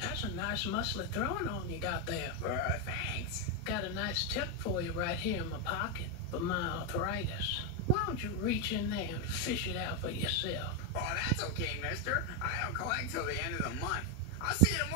That's a nice muscle throwing on you got there. Uh, thanks. Got a nice tip for you right here in my pocket for my arthritis. Why don't you reach in there and fish it out for yourself? Oh, that's okay, mister. I don't collect till the end of the month. I'll see you tomorrow.